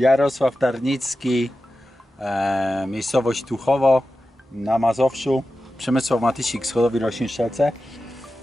Jarosław Tarnicki, e, miejscowość Tuchowo na Mazowszu, Przemysław Matysik z hodowli Szczelce.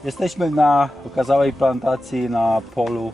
Jesteśmy na okazałej plantacji na polu,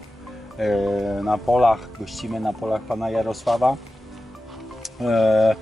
e, na polach, gościmy na polach pana Jarosława. E,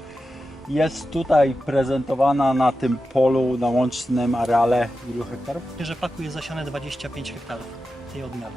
jest tutaj prezentowana na tym polu na łącznym areale ilu hektarów? Rzepaku jest zasiane 25 hektarów tej odmiany.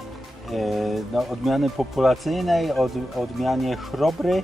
e, na odmiany populacyjnej, od, odmianie chrobry.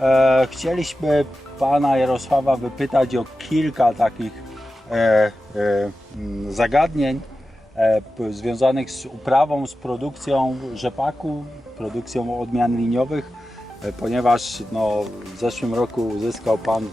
E, chcieliśmy pana Jarosława wypytać o kilka takich e, e, mm, zagadnień e, związanych z uprawą, z produkcją rzepaku, produkcją odmian liniowych, ponieważ no, w zeszłym roku uzyskał pan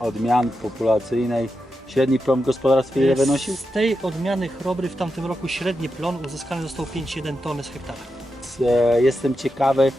odmian populacyjnej średni plon w gospodarstwie ile wynosił? Z tej odmiany chrobry w tamtym roku średni plon uzyskany został 5,1 tony z hektara. E, Jestem ciekawy,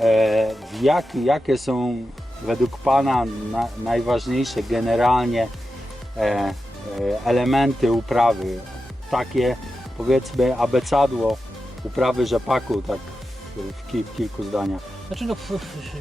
e, jak, jakie są według Pana na, najważniejsze generalnie e, e, elementy uprawy. Takie powiedzmy abecadło uprawy rzepaku, tak w ki, kilku zdaniach. Znaczy no,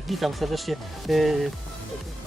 witam serdecznie. E,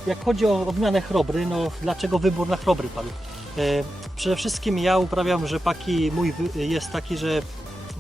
Jak chodzi o odmianę chrobry, no dlaczego wybór na chrobry padł? E, Przede wszystkim ja uprawiam rzepaki, mój jest taki, że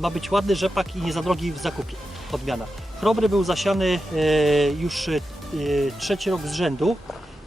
ma być ładny rzepak i nie za drogi w zakupie. Odmiana. Chrobry był zasiany e, już trzeci rok z rzędu.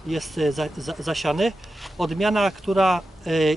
Jest za, za, zasiany. Odmiana, która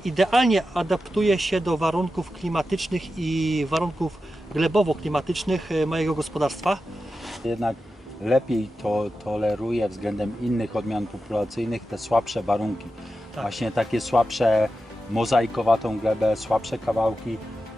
idealnie adaptuje się do warunków klimatycznych i warunków glebowo-klimatycznych e, mojego gospodarstwa. Jednak lepiej to toleruje względem innych odmian populacyjnych te słabsze warunki. Tak. Właśnie takie słabsze, mozaikowatą glebę, słabsze kawałki.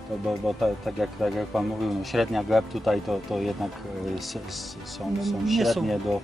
To bo, bo te, tak, jak, tak jak Pan mówił, no średnia gleb tutaj to, to jednak e, s, s, są, No, są nie są. średnie do,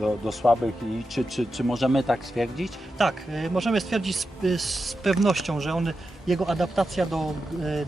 do, do słabych. I czy, czy, czy możemy tak stwierdzić? Tak, e, możemy stwierdzić z, e, z pewnością, że on, jego adaptacja do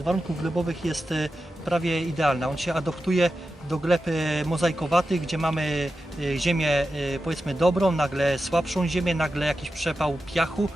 e, warunków glebowych jest prawie idealna. On się adaptuje do gleb mozaikowatych, gdzie mamy ziemię powiedzmy dobrą, nagle słabszą ziemię, nagle jakiś przepał piachu.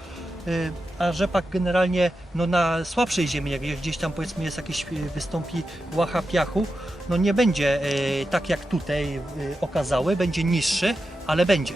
E, A rzepak generalnie no na słabszej ziemi, jak gdzieś tam powiedzmy jest jakiś e, wystąpi łacha piachu, no nie będzie e, tak jak tutaj okazały, będzie niższy, ale będzie,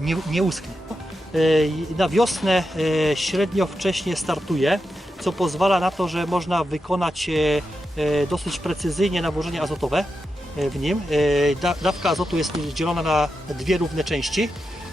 nie, nie uschnie. Na wiosnę średnio wcześnie startuje, co pozwala na to, że można wykonać dosyć precyzyjnie nawożenie azotowe w nim. Da- Dawka azotu jest dzielona na dwie równe części,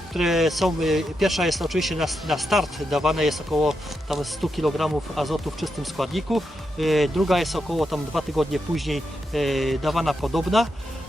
które są, e, pierwsza jest oczywiście na, na start, dawane jest około tam 100 kg azotu w czystym składniku, e, druga jest około tam dwa tygodnie później e, dawana podobna,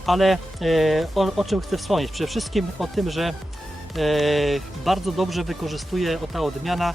ale o, o czym chcę wspomnieć? Przede wszystkim o tym, że bardzo dobrze wykorzystuje ta odmiana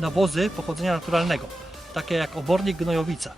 nawozy pochodzenia naturalnego, takie jak obornik gnojowica.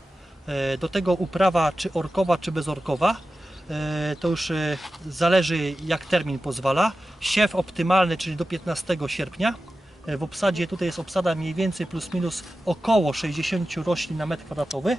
Do tego uprawa czy orkowa, czy bezorkowa, to już e, zależy jak termin pozwala. Siew optymalny, czyli do 15 sierpnia. E, W obsadzie tutaj jest obsada mniej więcej plus minus około 60 roślin na metr kwadratowy.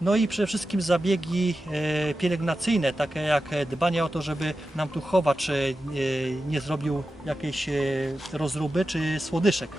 No i przede wszystkim zabiegi e, pielęgnacyjne, takie jak e, dbanie o to, żeby nam tu chowacz e, nie zrobił jakiejś e, rozruby czy słodyszek.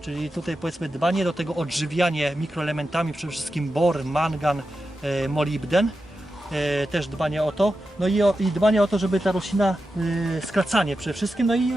Czyli tutaj powiedzmy dbanie do tego odżywianie mikroelementami, przede wszystkim bor, mangan, e, molibden. E, też dbanie o to. No i, o, i dbanie o to, żeby ta roślina, e, skracanie przede wszystkim, no i,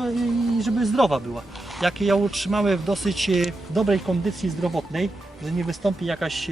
i żeby zdrowa była. Jak ją utrzymamy w dosyć e, dobrej kondycji zdrowotnej, że nie wystąpi jakaś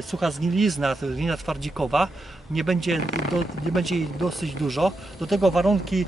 sucha zgnilizna, to glina twardzikowa, nie będzie, do, nie będzie jej dosyć dużo. Do tego warunki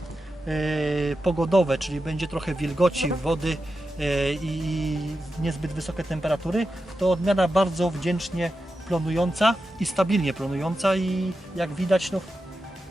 pogodowe, czyli będzie trochę wilgoci, wody e, i niezbyt wysokie temperatury, to odmiana bardzo wdzięcznie plonująca i stabilnie plonująca i jak widać no,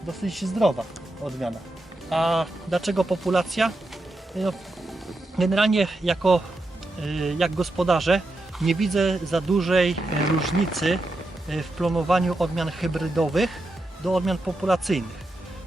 dosyć zdrowa odmiana. A dlaczego populacja? No, generalnie jako y, jak gospodarze nie widzę za dużej różnicy w plonowaniu odmian hybrydowych do odmian populacyjnych.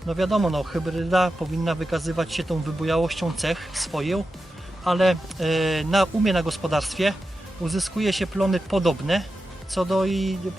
No wiadomo, no, hybryda powinna wykazywać się tą wybujałością cech swoją, ale y, na umie na gospodarstwie uzyskuje się plony podobne co do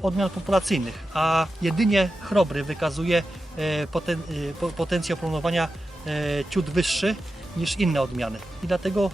odmian populacyjnych, a jedynie chrobry wykazuje e, poten, e, po- potencjał planowania e, ciut wyższy niż inne odmiany. I dlatego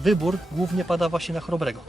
wybór głównie pada właśnie na chrobrego.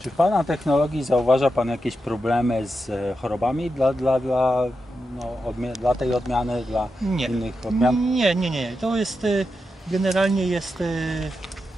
Czy w Pana technologii zauważa Pan jakieś problemy z e, chorobami dla, dla, dla, no, dla tej odmiany, dla Nie. innych odmian? Nie, nie, nie. To jest y, generalnie jest y,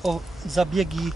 o zabiegi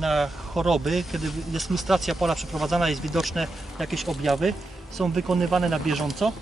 na choroby, kiedy jest lustracja pola przeprowadzana, jest widoczne jakieś objawy, są wykonywane na bieżąco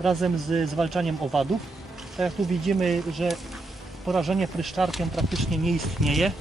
razem z zwalczaniem owadów. Tak jak tu widzimy, że porażenie pryszczarkiem praktycznie nie istnieje.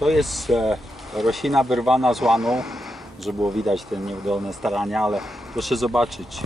To jest e, roślina wyrwana z łanu, że było widać te nieudolne starania, ale proszę zobaczyć.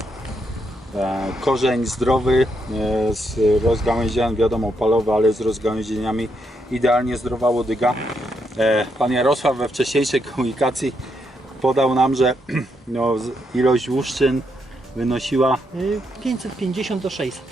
E, korzeń zdrowy, e, z rozgałęzieniami, wiadomo palowy, ale z rozgałęzieniami, idealnie zdrowa łodyga. E, pan Jarosław we wcześniejszej komunikacji podał nam, że no, ilość łuszczyn wynosiła Y, 550 do 600.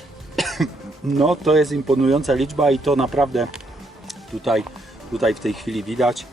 no to jest imponująca liczba i to naprawdę tutaj, tutaj w tej chwili widać.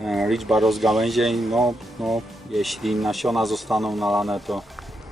E, Liczba rozgałęzień, no, no jeśli nasiona zostaną nalane, to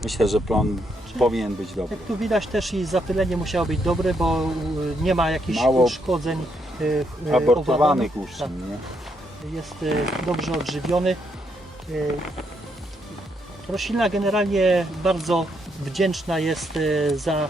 myślę, że plon powinien być dobry. Jak tu widać też i zapylenie musiało być dobre, bo y, nie ma jakichś Mało uszkodzeń y, y, Abortowanych nie? Tak, jest y, dobrze odżywiony. Y, Roślina generalnie bardzo wdzięczna jest y, za,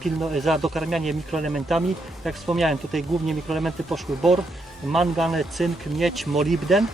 pilno, za dokarmianie mikroelementami. Jak wspomniałem, tutaj głównie mikroelementy poszły bor, mangan, cynk, miedź, molibden.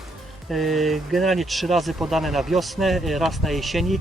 Y, Generalnie trzy razy podane na wiosnę, y, raz na jesieni.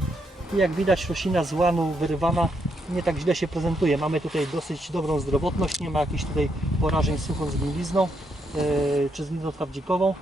I jak widać roślina z łanu wyrywana nie tak źle się prezentuje. Mamy tutaj dosyć dobrą zdrowotność, nie ma jakichś tutaj porażeń suchą zgnilizną y, czy zgnilizną trawdzikową.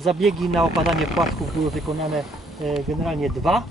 Zabiegi na opadanie płatków były wykonane generalnie dwa.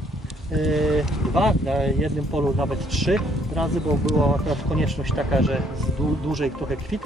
Y, Dwa, na jednym polu nawet trzy razy, bo była akurat konieczność taka, że z dłu- dłużej trochę kwit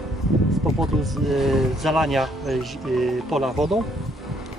z powodu z, y, zalania y, zi- y, pola wodą.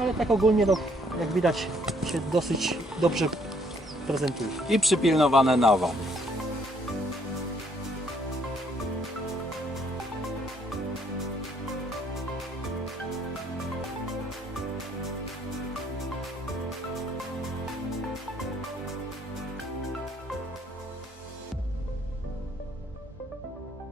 Ale tak ogólnie, no, jak widać, się dosyć dobrze prezentuje. I przypilnowane na owady.